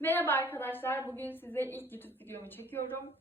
Merhaba arkadaşlar. Bugün size ilk YouTube videomu çekiyorum.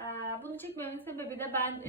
Ee, Bunu çekmemin sebebi de ben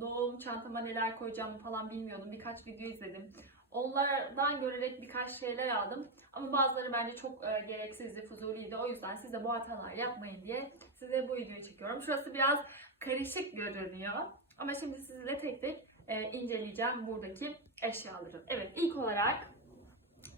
doğum çantama neler koyacağımı falan bilmiyordum. Birkaç video izledim. Onlardan görerek birkaç şeyler aldım. Ama bazıları bence çok e, gereksizdi, fuzuliydi. O yüzden size bu hatalar yapmayın diye size bu videoyu çekiyorum. Şurası biraz karışık görünüyor. Ama şimdi sizinle tek tek e, inceleyeceğim buradaki eşyaları. Evet ilk olarak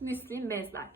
müslin bezler.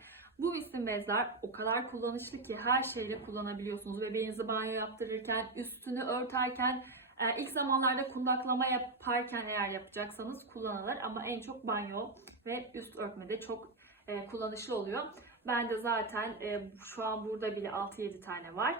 Bu müslin bezler o kadar kullanışlı ki her şeyle kullanabiliyorsunuz. Bebeğinizi banyo yaptırırken, üstünü örterken, e, ilk zamanlarda kundaklama yaparken eğer yapacaksanız kullanılır. Ama en çok banyo ve üst örtmede çok e, kullanışlı oluyor. Ben de zaten e, şu an burada bile 6-7 tane var.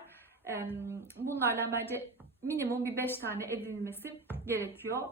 Bunlardan bence minimum bir 5 tane edinilmesi gerekiyor.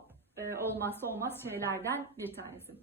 Olmazsa olmaz şeylerden bir tanesi.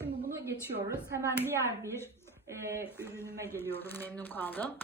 Şimdi bunu geçiyoruz. Hemen diğer bir e, ürünüme geliyorum. Memnun kaldım.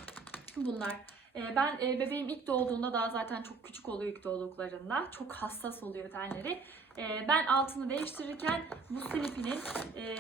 Bunlar. E, ben e, bebeğim ilk doğduğunda daha zaten çok küçük oluyor ilk doğduklarında. Çok hassas oluyor tenleri. E, ben altını değiştirirken bu Sleepy'nin e,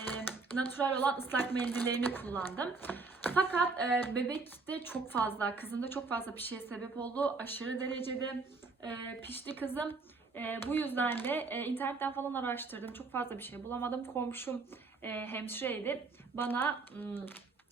natural olan ıslak mendillerini kullandım. Fakat bebekte çok fazla, kızımda çok fazla bir şeye sebep oldu. Aşırı derecede pişti kızım. E, bu yüzden de e, internetten falan araştırdım. Çok fazla bir şey bulamadım. Komşum e, hemşireydi. Bana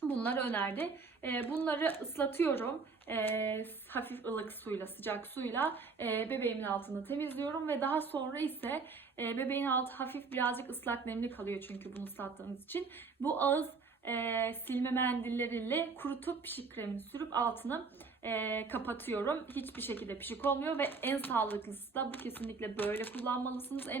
bunları önerdi. E, bunları ıslatıyorum. E, hafif ılık suyla, sıcak suyla e, bebeğimin altını temizliyorum ve daha sonra ise e, bebeğin altı hafif birazcık ıslak nemli kalıyor çünkü bunu ıslattığımız için. Bu ağız e, silme mendilleriyle kurutup pişik kremini sürüp altını e, kapatıyorum. Hiçbir şekilde pişik olmuyor ve en sağlıklısı da bu kesinlikle böyle kullanmalısınız. En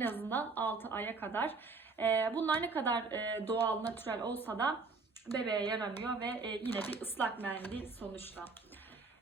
azından 6 aya kadar. E, bunlar ne kadar e, doğal, natürel olsa da bebeğe yaramıyor ve e, yine bir ıslak mendil sonuçta.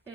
E,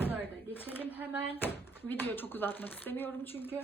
bunları da geçelim hemen. Videoyu çok uzatmak istemiyorum çünkü.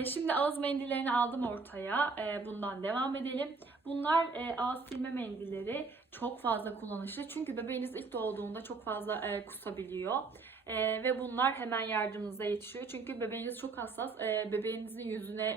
E, şimdi ağız mendillerini aldım ortaya. E, bundan devam edelim. Bunlar e, ağız silme mendilleri çok fazla kullanışlı. Çünkü bebeğiniz ilk doğduğunda çok fazla e, kusabiliyor. E, ve bunlar hemen yardımınıza yetişiyor. Çünkü bebeğiniz çok hassas. Bebeğinizin yüzüne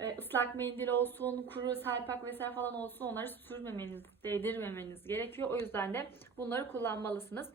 e, ıslak mendil olsun, kuru selpak vesaire falan olsun onları sürmemeniz, değdirmemeniz gerekiyor. O yüzden de bunları kullanmalısınız.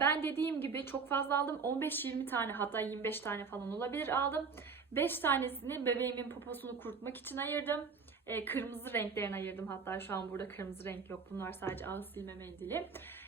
Ben dediğim gibi çok fazla aldım. 15-20 tane hatta 25 tane falan olabilir aldım. 5 tanesini bebeğimin poposunu kurutmak için ayırdım. E, kırmızı renklerini ayırdım. Hatta şu an burada kırmızı renk yok. Bunlar sadece ağız silme mendili.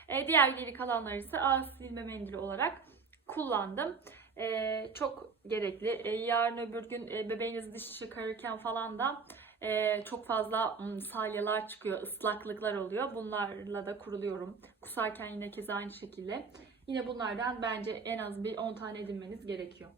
E, diğer geri kalanları ise ağız silme mendili olarak kullandım. E, çok gerekli. E, yarın öbür gün e, bebeğiniz diş çıkarırken falan da e, çok fazla m, salyalar çıkıyor, ıslaklıklar oluyor. Bunlarla da kuruluyorum. Kusarken yine kez aynı şekilde. Yine bunlardan bence en az bir 10 tane edinmeniz gerekiyor.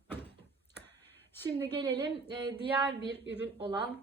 Şimdi gelelim e, diğer bir ürün olan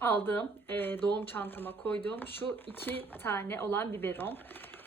aldığım e, doğum çantama koyduğum şu iki tane olan biberon.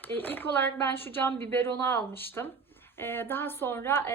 E, ilk olarak ben şu cam biberonu almıştım. E, daha sonra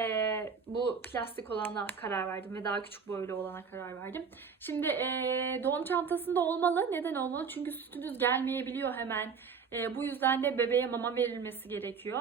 bu plastik olana karar verdim ve daha küçük boylu olana karar verdim. Şimdi doğum çantasında olmalı. Neden olmalı? Çünkü sütünüz gelmeyebiliyor hemen. Bu yüzden de bebeğe mama verilmesi gerekiyor.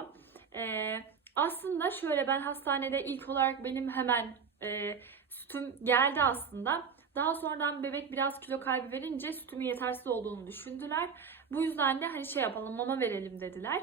Aslında şöyle ben hastanede ilk olarak benim hemen e, sütüm geldi aslında. Daha sonradan bebek biraz kilo kaybı verince sütümün yetersiz olduğunu düşündüler. Bu yüzden de hani şey yapalım mama verelim dediler.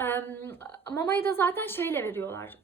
Ee, mamayı da zaten şeyle veriyorlar.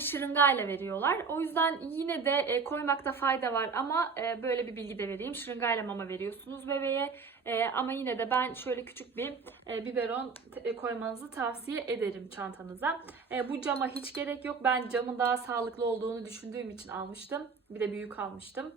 Şırıngayla veriyorlar. O yüzden yine de e, koymakta fayda var ama e, böyle bir bilgi de vereyim. Şırıngayla mama veriyorsunuz bebeğe. E, ama yine de ben şöyle küçük bir e, biberon e, koymanızı tavsiye ederim çantanıza. E, bu cama hiç gerek yok. Ben camın daha sağlıklı olduğunu düşündüğüm için almıştım. Bir de büyük almıştım.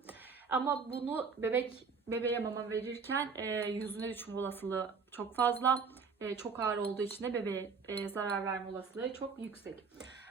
Ama bunu bebek bebeğe mama verirken e, yüzüne düşme olasılığı çok fazla. E, çok ağır olduğu için de bebeğe e, zarar verme olasılığı çok yüksek.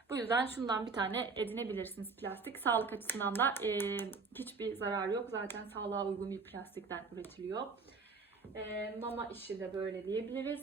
Bu yüzden şundan bir tane edinebilirsiniz plastik. Sağlık açısından da e, hiçbir zarar yok. Zaten sağlığa uygun bir plastikten üretiliyor. E, mama işi de böyle diyebiliriz.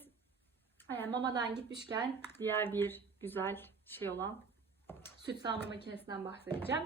E, mamadan gitmişken diğer bir güzel şey olan süt sağma makinesinden bahsedeceğim.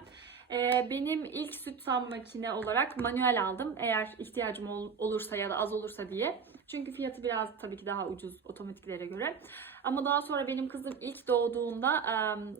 E, benim ilk süt sağma makine olarak manuel aldım. Eğer ihtiyacım ol- olursa ya da az olursa diye. Çünkü fiyatı biraz tabii ki daha ucuz otomatiklere göre. Ama daha sonra benim kızım ilk doğduğunda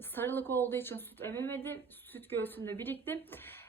sarılık olduğu için süt ememedi. Süt göğsünde birikti.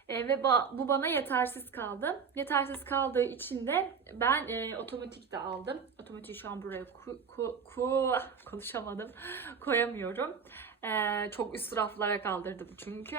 E, ve bu bana yetersiz kaldı. Yetersiz kaldığı için de ben e, otomatik de aldım. Otomatiği şu an buraya ku- ku- ku- konuşamadım. Koyamıyorum. E, çok üst raflara kaldırdım çünkü.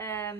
E,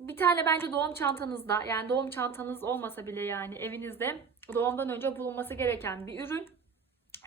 bir tane bence doğum çantanızda yani doğum çantanız olmasa bile yani evinizde doğumdan önce bulunması gereken bir ürün.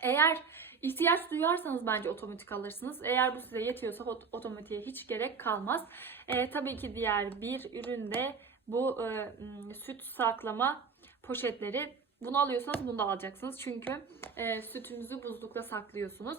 Eğer ihtiyaç duyarsanız bence otomatik alırsınız. Eğer bu size yetiyorsa ot- otomatiğe hiç gerek kalmaz. E, tabii ki diğer bir üründe bu e, süt saklama poşetleri. Bunu alıyorsanız bunu da alacaksınız. Çünkü e, sütünüzü buzlukta saklıyorsunuz.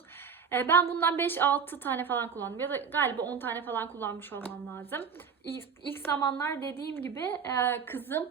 E, ben bundan 5-6 tane falan kullandım. Ya da galiba 10 tane falan kullanmış olmam lazım. İlk, ilk zamanlar dediğim gibi e, kızım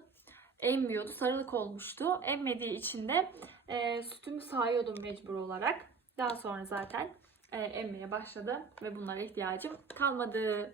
emmiyordu. Sarılık olmuştu. Emmediği için de e, sütümü sağıyordum mecbur olarak. Daha sonra zaten e, emmeye başladı ve bunlara ihtiyacım kalmadı.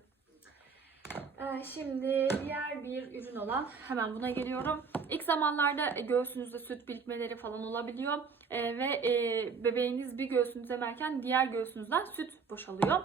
E, şimdi diğer bir ürün olan hemen buna geliyorum. İlk zamanlarda göğsünüzde süt birikmeleri falan olabiliyor E, ve e, bebeğiniz bir göğsünüze emerken diğer göğsünüzden süt boşalıyor.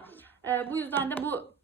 E, bu yüzden de bu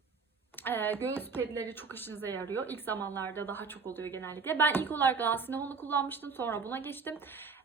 e, göğüs pedleri çok işinize yarıyor. İlk zamanlarda daha çok oluyor genellikle. Ben ilk olarak Lansinov'unu kullanmıştım. Sonra buna geçtim.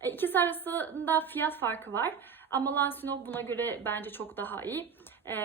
E, ikisi arasında fiyat farkı var. Ama Lansinov buna göre bence çok daha iyi. E,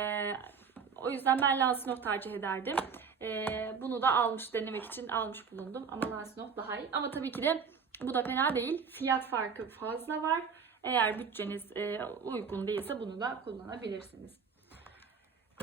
o yüzden ben Lansinov tercih ederdim. E, bunu da almış denemek için almış bulundum. Ama Lansinov daha iyi. Ama tabii ki de bu da fena değil. Fiyat farkı fazla var. Eğer bütçeniz e, uygun değilse bunu da kullanabilirsiniz.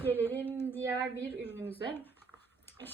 Gelelim diğer bir ürünümüze.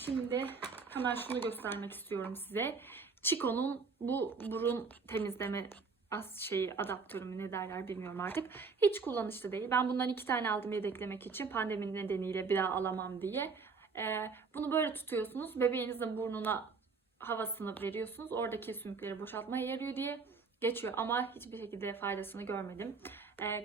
Şimdi hemen şunu göstermek istiyorum size. Chico'nun bu burun temizleme az şeyi adaptörü mü ne derler bilmiyorum artık. Hiç kullanışlı değil. Ben bundan iki tane aldım yedeklemek için pandemi nedeniyle bir daha alamam diye. Ee, bunu böyle tutuyorsunuz. Bebeğinizin burnuna havasını veriyorsunuz. Oradaki sümükleri boşaltmaya yarıyor diye geçiyor. Ama hiçbir şekilde faydasını görmedim. Ee,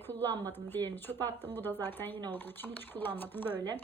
kullanmadım. Diğerini çöpe attım. Bu da zaten yine olduğu için hiç kullanmadım. Böyle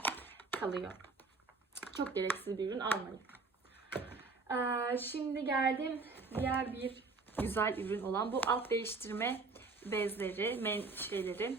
kalıyor. Çok gereksiz bir ürün almayın. Ee, şimdi geldim diğer bir güzel ürün olan bu alt değiştirme bezleri, men şeyleri.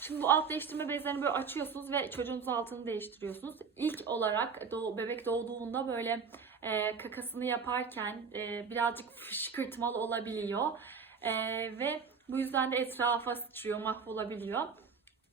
Şimdi bu alt değiştirme bezlerini böyle açıyorsunuz ve çocuğunuzun altını değiştiriyorsunuz. İlk olarak doğ, bebek doğduğunda böyle e, kakasını yaparken e, birazcık fışkırtmalı olabiliyor. E, ve bu yüzden de etrafa sıçrıyor, mahvolabiliyor.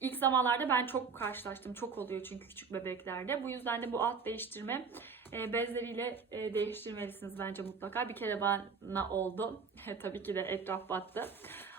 İlk zamanlarda ben çok karşılaştım. Çok oluyor çünkü küçük bebeklerde. Bu yüzden de bu alt değiştirme e, bezleriyle e, değiştirmelisiniz bence mutlaka. Bir kere bana oldu. Tabii ki de etraf battı.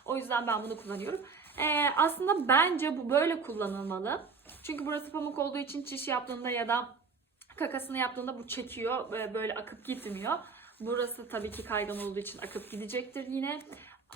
O yüzden ben bunu kullanıyorum. E, aslında bence bu böyle kullanılmalı. Çünkü burası pamuk olduğu için çiş yaptığında ya da kakasını yaptığında bu çekiyor. Böyle akıp gitmiyor. Burası tabii ki kaygan olduğu için akıp gidecektir yine.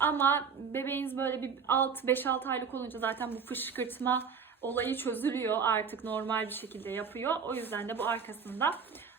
Ama bebeğiniz böyle bir 6 5-6 aylık olunca zaten bu fışkırtma olayı çözülüyor. Artık normal bir şekilde yapıyor. O yüzden de bu arkasında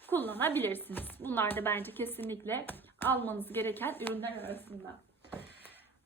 kullanabilirsiniz. Bunlar da bence kesinlikle almanız gereken ürünler arasında.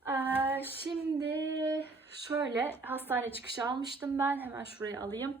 Ee, şimdi şöyle hastane çıkışı almıştım ben. Hemen şuraya alayım.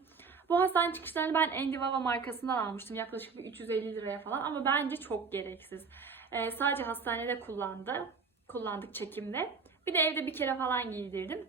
Bu hastane çıkışlarını ben Endivava markasından almıştım. Yaklaşık bir 350 liraya falan ama bence çok gereksiz. Ee, sadece hastanede kullandı. Kullandık çekimde. Bir de evde bir kere falan giydirdim.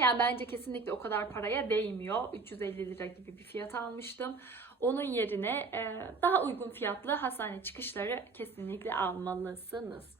Yani bence kesinlikle o kadar paraya değmiyor. 350 lira gibi bir fiyat almıştım. Onun yerine e, daha uygun fiyatlı hastane çıkışları kesinlikle almalısınız.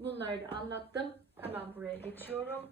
Bunları da anlattım. Hemen buraya geçiyorum.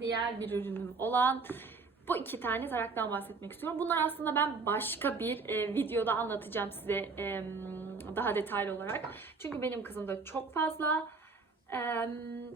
Diğer bir ürünüm olan bu iki tane taraktan bahsetmek istiyorum. Bunlar aslında ben başka bir e, videoda anlatacağım size e, daha detaylı olarak. Çünkü benim kızımda çok fazla e,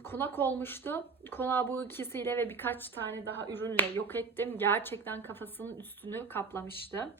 konak olmuştu. Konağı bu ikisiyle ve birkaç tane daha ürünle yok ettim. Gerçekten kafasının üstünü kaplamıştı.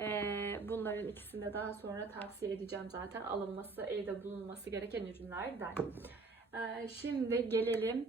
E, bunların ikisini de daha sonra tavsiye edeceğim zaten. Alınması, evde bulunması gereken ürünlerden. E, şimdi gelelim.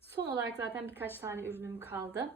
Son olarak zaten birkaç tane ürünüm kaldı.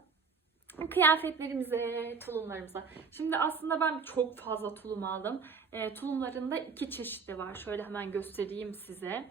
Kıyafetlerimize, tulumlarımıza. Şimdi aslında ben çok fazla tulum aldım. E, tulumlarında iki çeşitli var. Şöyle hemen göstereyim size.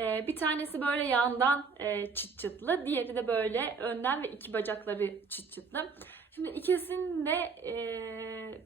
E, bir tanesi böyle yandan e, çıt çıtlı. Diğeri de böyle önden ve iki bacakları çıt çıtlı. Şimdi ikisinde e,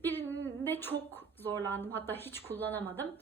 birinde çok zorlandım. Hatta hiç kullanamadım.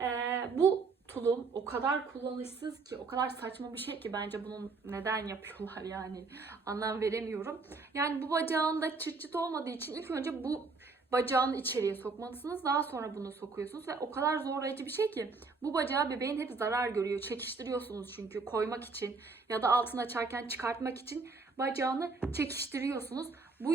E, bu tulum o kadar kullanışsız ki, o kadar saçma bir şey ki bence bunu neden yapıyorlar yani anlam veremiyorum. Yani bu bacağında çıt çıt olmadığı için ilk önce bu bacağını içeriye sokmalısınız. Daha sonra bunu sokuyorsunuz ve o kadar zorlayıcı bir şey ki bu bacağı bebeğin hep zarar görüyor. Çekiştiriyorsunuz çünkü koymak için ya da altını açarken çıkartmak için bacağını çekiştiriyorsunuz. Bu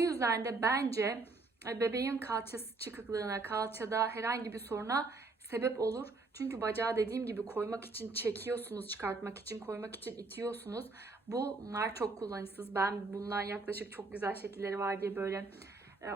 yüzden de bence e, bebeğin kalçası çıkıklığına, kalçada herhangi bir soruna sebep olur. Çünkü bacağı dediğim gibi koymak için çekiyorsunuz, çıkartmak için, koymak için itiyorsunuz. Bunlar çok kullanışsız. Ben bundan yaklaşık çok güzel şekilleri var diye böyle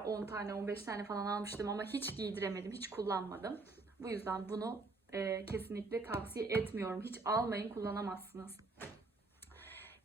10 tane, 15 tane falan almıştım ama hiç giydiremedim, hiç kullanmadım. Bu yüzden bunu e, kesinlikle tavsiye etmiyorum. Hiç almayın, kullanamazsınız.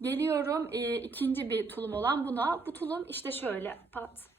Geliyorum e, ikinci bir tulum olan buna. Bu tulum işte şöyle pat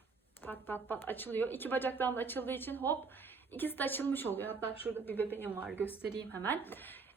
pat pat pat açılıyor. İki bacaktan da açıldığı için hop ikisi de açılmış oluyor. Hatta şurada bir bebeğim var göstereyim hemen.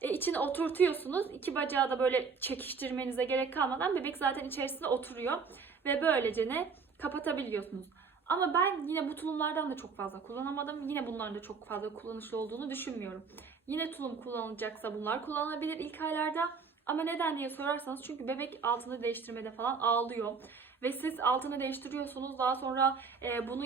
E, içine oturtuyorsunuz. İki bacağı da böyle çekiştirmenize gerek kalmadan bebek zaten içerisinde oturuyor. Ve böylece ne kapatabiliyorsunuz. Ama ben yine bu tulumlardan da çok fazla kullanamadım. Yine bunların da çok fazla kullanışlı olduğunu düşünmüyorum. Yine tulum kullanılacaksa bunlar kullanılabilir ilk aylarda. Ama neden diye sorarsanız çünkü bebek altını değiştirmede falan ağlıyor. Ve siz altını değiştiriyorsunuz. Daha sonra e, bunu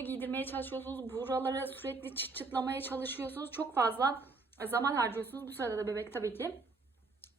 giydirmeye çalışıyorsunuz. Buraları sürekli çıt çıtlamaya çalışıyorsunuz. Çok fazla zaman harcıyorsunuz. Bu sırada da bebek tabii ki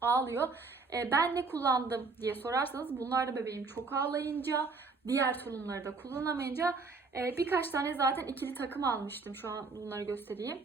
ağlıyor. E, ben ne kullandım diye sorarsanız bunlar da bebeğim çok ağlayınca diğer tulumları da kullanamayınca e, birkaç tane zaten ikili takım almıştım. Şu an bunları göstereyim.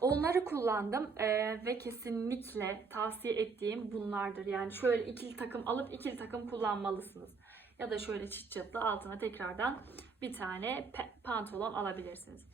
Onları kullandım e, ve kesinlikle tavsiye ettiğim bunlardır. Yani şöyle ikili takım alıp ikili takım kullanmalısınız. Ya da şöyle çıt çıtlı altına tekrardan bir tane pantolon alabilirsiniz.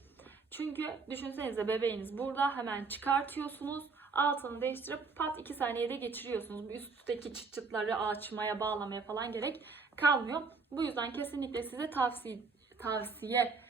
Çünkü düşünsenize bebeğiniz burada hemen çıkartıyorsunuz. Altını değiştirip pat 2 saniyede geçiriyorsunuz. Bu üstteki çıt çıtları açmaya bağlamaya falan gerek kalmıyor. Bu yüzden kesinlikle size tavsiye tavsiye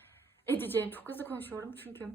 edeceğim. Çok hızlı konuşuyorum çünkü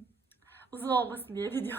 uzun olmasın diye video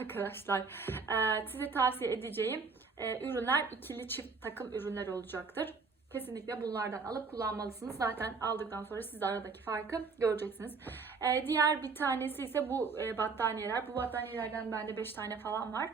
arkadaşlar. Ee, size tavsiye edeceğim e, ürünler ikili çift takım ürünler olacaktır. Kesinlikle bunlardan alıp kullanmalısınız. Zaten aldıktan sonra siz aradaki farkı göreceksiniz. Ee, diğer bir tanesi ise bu e, battaniyeler. Bu battaniyelerden bende 5 tane falan var.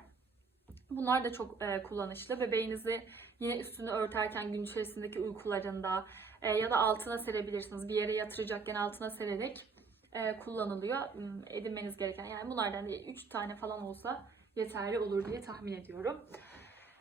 Bunlar da çok e, kullanışlı. Bebeğinizi yine üstünü örterken gün içerisindeki uykularında e, ya da altına serebilirsiniz. Bir yere yatıracakken altına sererek e, kullanılıyor. Hmm, Edinmeniz gereken yani bunlardan da 3 tane falan olsa yeterli olur diye tahmin ediyorum.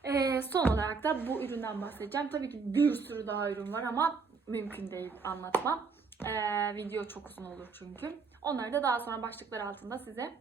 E, son olarak da bu üründen bahsedeceğim. Tabii ki bir sürü daha ürün var ama mümkün değil anlatmam. E, video çok uzun olur çünkü. Onları da daha sonra başlıklar altında size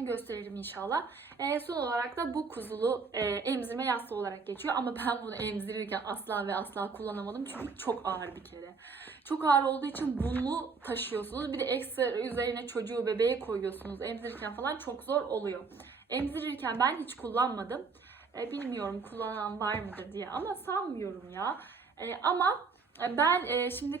gösteririm inşallah. E, son olarak da bu kuzulu e, emzirme yastığı olarak geçiyor. Ama ben bunu emzirirken asla ve asla kullanamadım. Çünkü çok ağır bir kere. Çok ağır olduğu için bunu taşıyorsunuz. Bir de ekstra üzerine çocuğu bebeğe koyuyorsunuz. Emzirirken falan çok zor oluyor. Emzirirken ben hiç kullanmadım. E, bilmiyorum kullanan var mıdır diye ama sanmıyorum ya. E, ama ben e, şimdi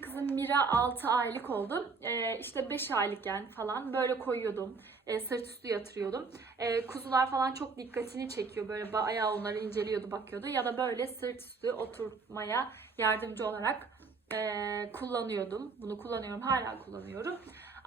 kızım Mira 6 aylık oldu. E, işte 5 aylıkken falan böyle koyuyordum. E, sırt üstü yatırıyordum. E, kuzular falan çok dikkatini çekiyor. Böyle bayağı onları inceliyordu, bakıyordu. Ya da böyle sırt üstü oturmaya yardımcı olarak e, kullanıyordum. Bunu kullanıyorum, hala kullanıyorum.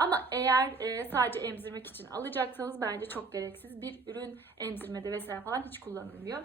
Ama eğer e, sadece emzirmek için alacaksanız bence çok gereksiz bir ürün emzirmede vesaire falan hiç kullanılmıyor.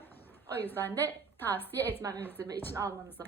O yüzden de tavsiye etmem emzirme için almanızı.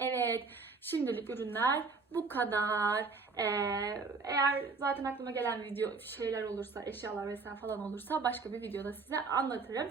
Evet, şimdilik ürünler bu kadar. Ee, eğer zaten aklıma gelen video şeyler olursa, eşyalar vesaire falan olursa başka bir videoda size anlatırım.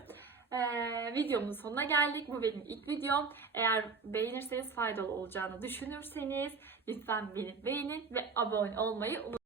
Ee, videomun sonuna geldik. Bu benim ilk videom. Eğer beğenirseniz faydalı olacağını düşünürseniz lütfen beni beğenin ve abone olmayı unutmayın.